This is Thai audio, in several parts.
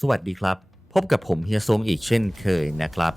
สวัสดีครับ พบกับผมเฮียซงอีกเช่นเคยนะครับ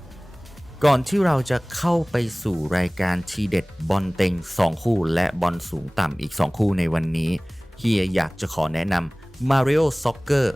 ก่อนที่เราจะเข้าไปสู่รายการทีเด็ดบอลเต็ง 2 คู่ และบอลสูงต่ำอีก 2 คู่ในวันนี้เฮียอยากจะขอแนะนำ Mario Soccer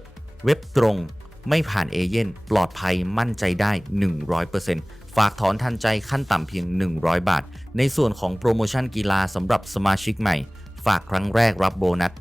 เว็บตรง ไม่ผ่านเอเย่นปลอดภัยมั่นใจได้ 100%ฝากถอนทันใจขั้นต่ำเพียง 100 บาท ในส่วนของโปรโมชั่นกีฬาสำหรับสมาชิกใหม่ ฝากครั้งแรกรับโบนัส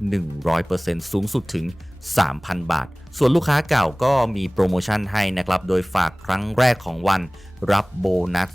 100%สูงสุดถึง 3,000 บาท ส่วนลูกค้าเก่าก็มีโปรโมชั่นให้นะครับ โดยฝากครั้งแรกของวันรับโบนัส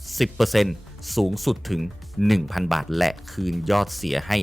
10%สูงสุดถึง 1,000 บาท และคืนยอดเสียให้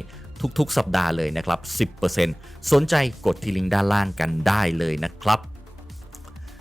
ทุกๆ สัปดาห์เลยนะครับ 10%สนใจกดที่ลิงก์ด้านล่างกันได้เลยนะครับ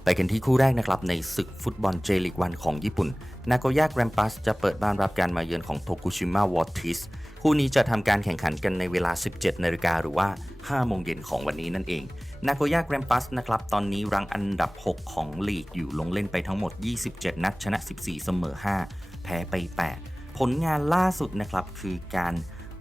ไปกันที่คู่แรกนะครับในศึกฟุตบอลเจลิกวันของญี่ปุ่น นาโกย่าแกรมปัสจะเปิดบ้านรับการมาเยือนของโทกุชิมะวอร์ทิส คู่นี้จะทำการแข่งขันกันในเวลา 17 นาฬิกาหรือว่า 5 โมงเย็นของวันนี้นั่นเอง นาโกย่าแกรมปัสนะครับตอนนี้รังอันดับ 6 ของลีกอยู่ลงเล่นไปทั้งหมด 27 นัดชนะ 14 เสมอ 5 แพ้ไป 8 ผลงานล่าสุดนะครับคือการ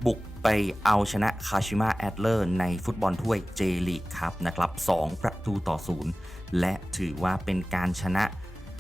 บุกไปเอาชนะคาชิมะแอดเลอร์ในฟุตบอลถ้วยเจลีกครับนะครับ 2 ประตูต่อ 0 และถือว่าเป็นการชนะ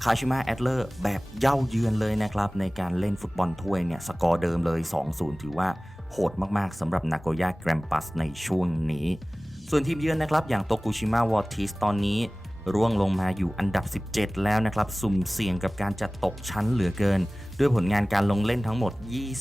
คาชิมะแอดเลอร์แบบเย่าเยือนเลยนะครับ ในการเล่นฟุตบอลถ้วยเนี่ยสกอร์เดิมเลย 2-0 ถือว่าโหดมาก ๆสำหรับนาโกย่าแกรมปัสในช่วงนี้ ส่วนทีมเยือนนะครับอย่างโตกุชิมะวอร์ทิสตอนนี้ ร่วงลงมาอยู่อันดับ 17 แล้วนะครับ สุ่มเสี่ยงกับการจะตกชั้นเหลือเกิน ด้วยผลงานการลงเล่นทั้งหมด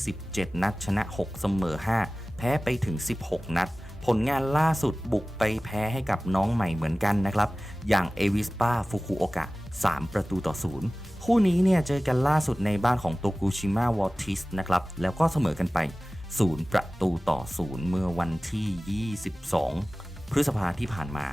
27 นัด ชนะ 6 เสมอ 5 แพ้ไปถึง 16 นัด ผลงานล่าสุดบุกไปแพ้ให้กับน้องใหม่เหมือนกันนะครับ อย่างเอวิสปาฟุกุโอกะ 3 ประตูต่อ 0คู่นี้เนี่ยเจอกันล่าสุดในบ้านของโตกุชิมะวอร์ทิสนะครับ แล้วก็เสมอกันไป 0 ประตูต่อ 0 เมื่อวันที่ 22 พฤษภาที่ผ่านมา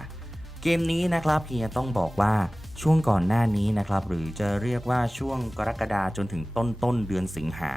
เกมนี้นะครับเฮียต้องบอกว่าช่วงก่อนหน้านี้นะครับหรือจะเรียกว่าช่วงกรกฎาจนถึงต้นต้นเดือนสิงหา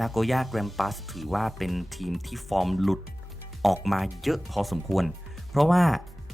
นาโกย่าแกรมปัสถือว่าเป็นทีมที่ฟอร์มหลุดออกมาเยอะพอสมควร เพราะว่า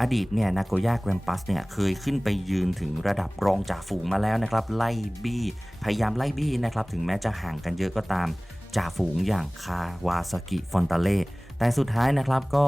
อดีตเนี่ยนาโกย่าแกรมปัสเนี่ยเคยขึ้นไปยืนถึงระดับรองจ่าฝูงมาแล้วนะครับไล่บี้พยายามไล่บี้นะครับถึงแม้จะห่างกันเยอะก็ตามจ่าฝูงอย่างคาวาซากิฟอนตาเล่แต่สุดท้ายนะครับก็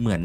เหมือน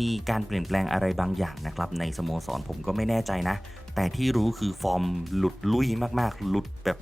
มีการเปลี่ยนแปลงอะไรบางอย่างนะครับ ในสโมสรผมก็ไม่แน่ใจนะ แต่ที่รู้คือฟอร์มหลุดลุยมากๆ หลุดแบบ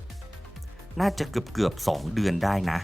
น่าจะเกือบเกือบ2เดือนได้นะ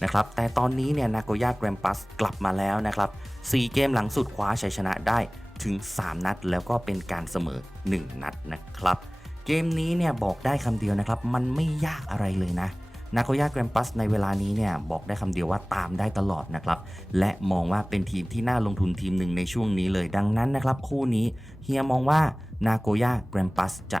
นะครับ แต่ตอนนี้เนี่ยนาโกย่าแกรมปัสกลับมาแล้วนะครับ 4 เกมหลังสุดคว้าชัยชนะได้ถึง 3 นัด แล้วก็เป็นการเสมอ 1 นัดนะครับ เกมนี้เนี่ยบอกได้คำเดียวนะครับ มันไม่ยากอะไรเลยนะ นาโกย่าแกรมปัสในเวลานี้เนี่ยบอกได้คำเดียวว่าตามได้ตลอดนะครับ และมองว่าเป็นทีมที่น่าลงทุนทีมหนึ่งในช่วงนี้เลย ดังนั้นนะครับ คู่นี้เฮียมองว่านาโกย่าแกรมปัสจะ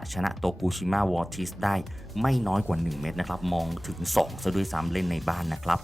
ชนะโตกุชิมะวอร์ทิสได้ไม่น้อยกว่า 1 เม็ดนะครับ มองถึง 2 ซะด้วยซ้ำเล่นในบ้านนะครับ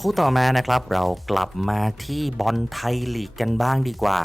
คู่ต่อมานะครับเรากลับมาที่บอลไทยลีกกันบ้างดีกว่า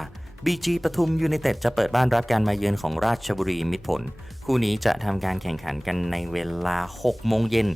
BG ปทุมยูไนเต็ดจะเปิดบ้านรับการมาเยือนของราชบุรีมิตรผล คู่นี้จะทำการแข่งขันกันในเวลา 6 โมงเย็น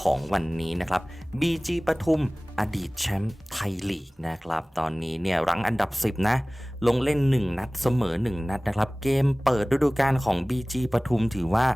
ของวันนี้นะครับ BG ปทุมอดีตแชมป์ไทยลีกนะครับ ตอนนี้เนี่ยรั้งอันดับ 10 นะ ลงเล่น 1 นัดเสมอ 1 นัดนะครับ เกมเปิดฤดูกาลของ BG ปทุมถือว่า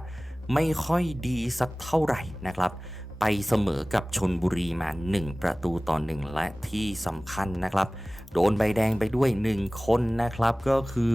ไม่ค่อยดีสักเท่าไหร่นะครับ ไปเสมอกับชนบุรีมา 1 ประตูต่อ 1 และที่สำคัญนะครับ โดนใบแดงไปด้วย 1 คนนะครับ ก็คือ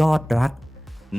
ยอดรัก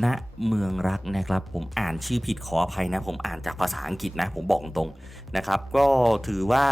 ณเมืองรักนะครับ ผมอ่านชื่อผิดขออภัยนะ ผมอ่านจากภาษาอังกฤษนะ ผมบอกตรงนะครับ ก็ถือว่า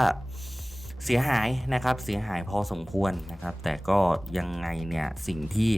เสียหายนะครับเสียหายพอสมควรนะครับ แต่ก็ยังไงเนี่ยสิ่งที่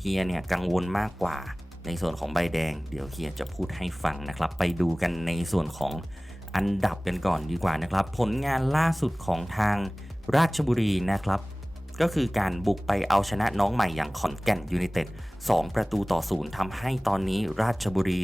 เฮียเนี่ยกังวลมากกว่าในส่วนของใบแดง เดี๋ยวเฮียจะพูดให้ฟังนะครับ ไปดูกันในส่วนของอันดับกันก่อนดีกว่านะครับ ผลงานล่าสุดของทางราชบุรีนะครับ ก็คือการบุกไปเอาชนะน้องใหม่อย่างขอนแก่นยูไนเต็ด2ประตูต่อศูนย์ทำให้ตอนนี้ราชบุรี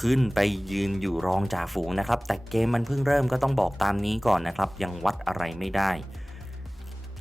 ขึ้นไปยืนอยู่รองจ่าฝูงนะครับ แต่เกมมันเพิ่งเริ่มก็ต้องบอกตามนี้ก่อนนะครับ ยังวัดอะไรไม่ได้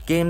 เกม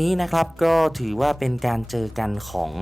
นี้นะครับก็ถือว่าเป็นการเจอกันของ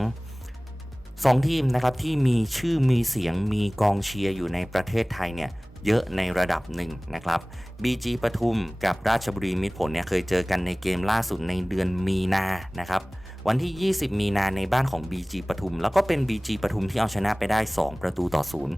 2ทีมนะครับที่มีชื่อมีเสียงมีกองเชียร์อยู่ในประเทศไทยเนี่ย เยอะในระดับหนึ่งนะครับ BG ปทุมกับราชบุรีมิตรผลเนี่ยเคยเจอกันในเกมล่าสุดในเดือนมีนานะครับวันที่ 20 มีนาในบ้านของ BG ปทุม แล้วก็เป็น BG ปทุมที่เอาชนะไปได้ 2 ประตูต่อศูนย์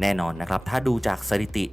แน่นอนนะครับ ถ้าดูจากสถิติ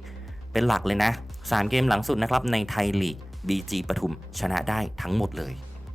เป็นหลักเลยนะ 3 เกมหลังสุดนะครับในไทยลีก BG ปทุมชนะได้ทั้งหมดเลย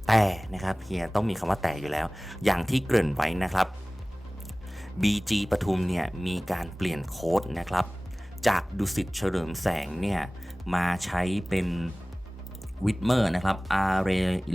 แต่นะครับเฮียต้องมีคำว่าแต่อยู่แล้ว อย่างที่เกริ่นไว้นะครับ BG ปทุมเนี่ยมีการเปลี่ยนโค้ดนะครับ จากดุสิตเฉลิมแสงเนี่ยมาใช้เป็นวิดเมอร์นะครับอาร์เร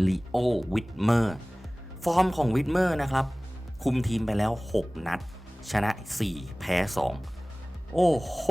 ลิโอวิดเมอร์ฟอร์มของวิดเมอร์นะครับ คุมทีมไปแล้ว 6 นัด ชนะ 4 แพ้ 2 โอ้โห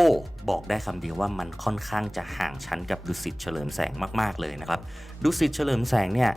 บอกได้คำเดียวว่ามันค่อนข้างจะห่างชั้นกับดุสิตเฉลิมแสงมาก ๆ เลยนะครับ ดุสิตเฉลิมแสงเนี่ย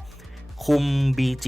คุม BG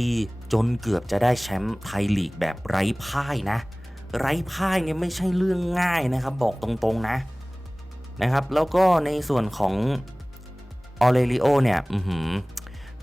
จนเกือบจะได้แชมป์ไทยลีกแบบไร้พ่ายนะ ไร้พ่ายเนี่ยไม่ใช่เรื่องง่ายนะครับ บอกตรงๆนะ นะครับ แล้วก็ในส่วนของออเรลิโอเนี่ย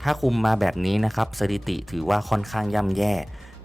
ถ้าคุมมาแบบนี้นะครับ สถิติถือว่าค่อนข้างย่ำแย่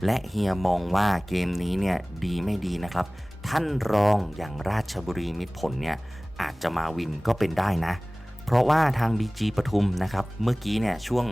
และเฮียมองว่าเกมนี้เนี่ยดีไม่ดีนะครับ ท่านรองอย่างราชบุรีมิตรผลเนี่ยอาจจะมาวินก็เป็นได้นะ เพราะว่าทาง BG ปทุมนะครับ เมื่อกี้เนี่ยช่วง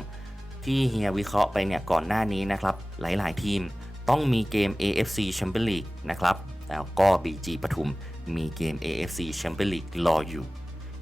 ที่เฮียวิเคราะห์ไปเนี่ยก่อนหน้านี้นะครับ หลาย ๆ ทีมต้องมีเกม AFC Champions League นะครับ แล้วก็ BG ปทุม มีเกม AFC Champions League รออยู่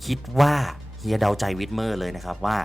คิดว่าเฮียเดาใจวิทเมอร์เลยนะครับว่า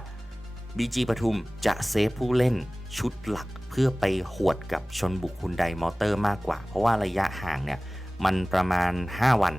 BG ปทุมจะเซฟผู้เล่นชุดหลักเพื่อไปหวดกับชนบุกคุนไดมอเตอร์มากกว่า เพราะว่าระยะห่างเนี่ยมันประมาณ 5 วัน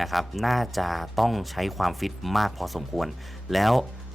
นะครับ น่าจะต้องใช้ความฟิตมากพอสมควร แล้ว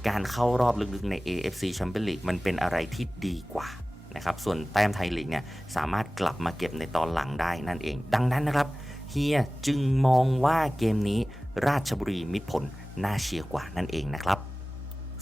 การเข้ารอบลึกๆใน AFC Champions League มันเป็นอะไรที่ดีกว่านะครับ ส่วนแต้มไทยลีกเนี่ยสามารถกลับมาเก็บในตอนหลังได้นั่นเอง ดังนั้นนะครับ เฮียจึงมองว่าเกมนี้ราชบุรีมิตรผลน่าเชียร์กว่านั่นเองนะครับ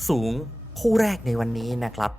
สูงคู่แรกในวันนี้นะครับ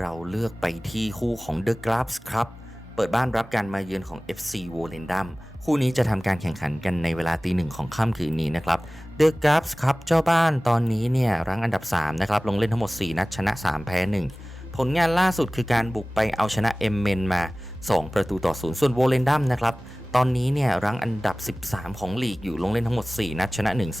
เราเลือกไปที่คู่ของ The g r a b s ครับเปิดบ้านรับการมาเยือนของ FC w o l e n d a m คู่นี้จะทำการแข่งขันกันในเวลาตีหนึ่งของค่ำคืนนี้นะครับ The g r a b s ครับเจ้าบ้านตอนนี้เนี่ยรั้งอันดับ 3 นะครับ ลงเล่นทั้งหมด 4 นัดชนะ 3 แพ้ 1 ผลงานล่าสุดคือการบุกไปเอาชนะเอมเมนมา 2 ประตูต่อศูนย์ส่วนโวเลนดัมนะครับ ตอนนี้เนี่ยรั้งอันดับ 13 ของลีกอยู่ลงเล่นทั้งหมด 4 นัดชนะ 1 เ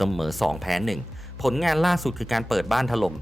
สมอ 2 แพ้ 1 ผลงานล่าสุดคือการเปิดบ้านถล่ม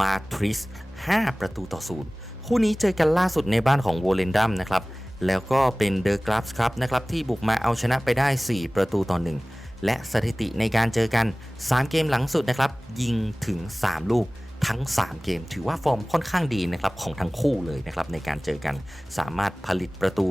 มาทริส 5 ประตูต่อศูนย์คู่นี้เจอกันล่าสุดในบ้านของโวเลนดัมนะครับ แล้วก็เป็นเดอะกราฟส์ครับนะครับที่บุกมาเอาชนะไปได้ 4 ประตูต่อ 1 และสถิติในการเจอกัน 3 เกมหลังสุดนะครับ ยิงถึง 3 ลูกทั้ง 3 เกม ถือว่าฟอร์มค่อนข้างดีนะครับของทั้งคู่เลยนะครับในการเจอกัน สามารถผลิตประตู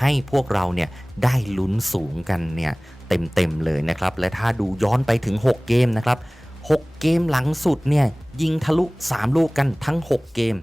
ให้พวกเราเนี่ยได้ลุ้นสูงกันเนี่ยเต็มๆเลยนะครับ และถ้าดูย้อนไปถึง 6 เกมนะครับ 6 เกมหลังสุดเนี่ยยิงทะลุ 3 ลูกกันทั้ง 6 เกม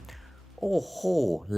โอ้โห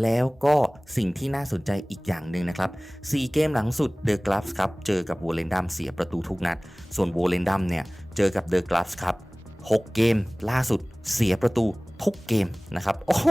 แล้วก็สิ่งที่น่าสนใจอีกอย่างหนึ่งนะครับ 4 เกมหลังสุดเดอะกราฟส์ครับเจอกับว o เลนดัมเสียประตูทุกนัด ส่วนว o เลนดัมเนี่ยเจอกับเดอะกราฟส์ครับ 6 เกมล่าสุดเสียประตูทุกเกมนะครับ โอ้โห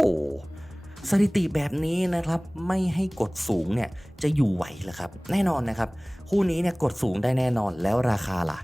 สถิติแบบนี้นะครับไม่ให้กดสูงเนี่ยจะอยู่ไหวเหรอครับ แน่นอนนะครับ คู่นี้เนี่ยกดสูงได้แน่นอนแล้วราคาล่ะ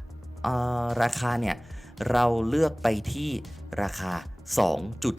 ราคาเนี่ยเราเลือกไปที่ราคา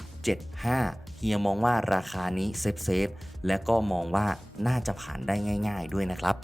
2.75 เฮียมองว่าราคานี้เซฟเซฟและก็มองว่าน่าจะผ่านได้ง่าย ๆ ด้วยนะครับ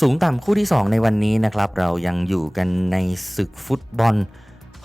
สูงต่ำคู่ที่ 2 ในวันนี้นะครับ เรายังอยู่กันในศึกฟุตบอล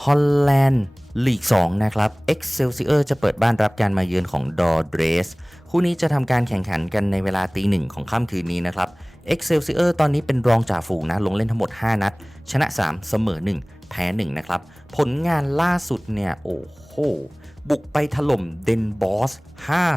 ฮอลแลนด์ลีก 2 นะครับ Excelsior จะเปิดบ้านรับการมาเยือนของดอเดรส คู่นี้จะทำการแข่งขันกันในเวลาตีหนึ่งของค่ำคืนนี้นะครับ Excelsior ตอนนี้เป็นรองจ่าฝูงนะ ลงเล่นทั้งหมด 5 นัด ชนะ 3 เสมอ 1 แพ้ 1 นะครับ ผลงานล่าสุดเนี่ย โอ้โห บุกไปถล่มเดนบอส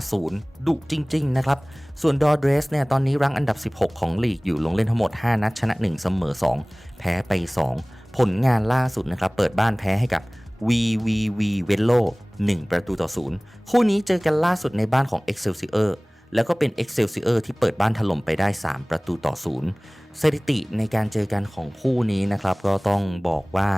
5-0 ดุจริง ๆ นะครับ ส่วนดอเดรสเนี่ย ตอนนี้รั้งอันดับ 16 ของลีกอยู่ ลงเล่นทั้งหมด 5 นัด ชนะ 1 เสมอ 2 แพ้ไป 2 ผลงานล่าสุดนะครับ เปิดบ้านแพ้ให้กับ VVV เวลโล1ประตูต่อ0คู่นี้เจอกันล่าสุดในบ้านของ Excelsior แล้วก็เป็น Excelsior ที่เปิดบ้านถล่มไปได้ 3 ประตูต่อ0สถิติในการเจอกันของคู่นี้นะครับ ก็ต้องบอกว่า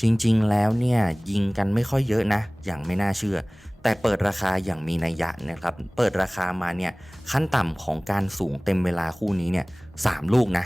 จริงๆ แล้วเนี่ยยิงกันไม่ค่อยเยอะนะ อย่างไม่น่าเชื่อ แต่เปิดราคาอย่างมีนัยยะนะครับ เปิดราคามาเนี่ยขั้นต่ำของการสูงเต็มเวลาคู่นี้เนี่ยสามลูกนะ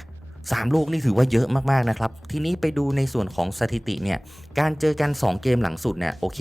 3 ลูกนี่ถือว่าเยอะมากๆนะครับ ทีนี้ไปดูในส่วนของสถิติเนี่ยการเจอกัน 2 เกมหลังสุดเนี่ยโอเค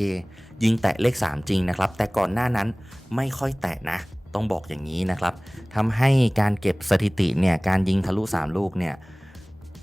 ยิงแตะเลข 3 จริงนะครับ แต่ก่อนหน้านั้นไม่ค่อยแตะนะ ต้องบอกอย่างนี้นะครับทำให้การเก็บสถิติเนี่ยการยิงทะลุ 3 ลูกเนี่ย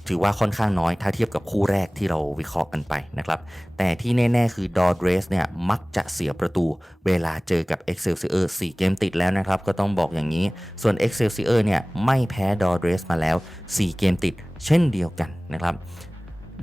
ถือว่าค่อนข้างน้อยถ้าเทียบกับคู่แรกที่เราวิเคราะห์กันไปนะครับ แต่ที่แน่ ๆ คือดอ r เ s สเนี่ยมักจะเสียประตูเวลาเจอกับ Excelsior 4 เกมติดแล้วนะครับ ก็ต้องบอกอย่างนี้ ส่วน Excelsior เนี่ยไม่แพ้ดอ r เ s สมาแล้ว 4 เกมติดเช่นเดียวกันนะครับ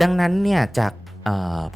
ดังนั้นเนี่ยจาก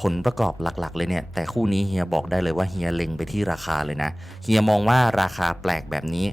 ผลประกอบหลักๆ เลยเนี่ย แต่คู่นี้เฮียบอกได้เลยว่าเฮียเล็งไปที่ราคาเลยนะเฮียมองว่าราคาแปลกแบบนี้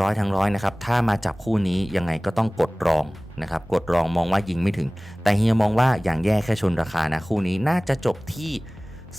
ร้อยทั้งร้อยนะครับถ้ามาจับคู่นี้ยังไงก็ต้องกดรองนะครับกดรองมองว่ายิงไม่ถึง แต่เฮียมองว่าอย่างแย่แค่ชนราคานะคู่นี้น่าจะจบที่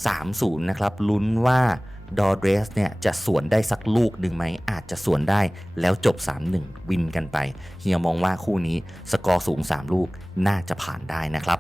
3-0 นะครับลุ้นว่าดอเดรสเนี่ยจะสวนได้สักลูกหนึ่งไหมอาจจะสวนได้แล้วจบ 3-1 วินกันไป เฮียมองว่าคู่นี้สกอร์สูง 3 ลูกน่าจะผ่านได้นะครับ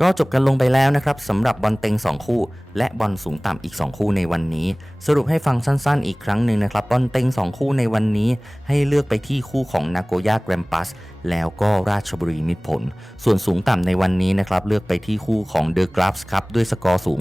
ก็จบกันลงไปแล้วนะครับสำหรับบอลเต็ง 2 คู่ และบอลสูงต่ำอีก 2 คู่ในวันนี้ สรุปให้ฟังสั้นๆ อีกครั้งหนึ่งนะครับบอลเต็ง 2 คู่ในวันนี้ ให้เลือกไปที่คู่ของนาโกย่าแกรมปัสแล้วก็ราชบุรีมิตรผล ส่วนสูงต่ำในวันนี้นะครับเลือกไปที่คู่ของเดอะกราฟส์ครับด้วยสกอร์สูง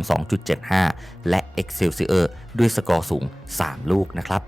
2.75 และ Excelsior ด้วยสกอร์สูง 3 ลูกนะครับ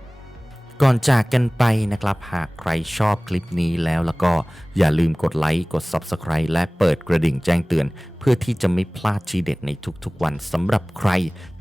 ก่อนจากกันไปนะครับ หากใครชอบคลิปนี้แล้วแล้วก็อย่าลืมกดไลค์กด Subscribe และเปิดกระดิ่งแจ้งเตือน เพื่อที่จะไม่พลาดทีเด็ดในทุกๆวันสำหรับใคร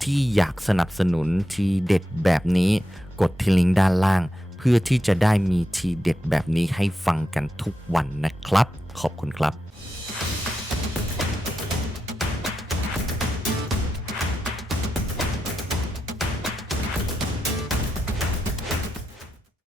ที่อยากสนับสนุนทีเด็ดแบบนี้ กดที่ลิงก์ด้านล่าง เพื่อที่จะได้มีทีเด็ดแบบนี้ให้ฟังกันทุกวันนะครับ ขอบคุณครับ